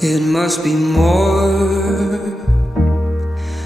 It must be more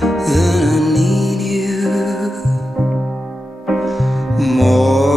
than I need you. More.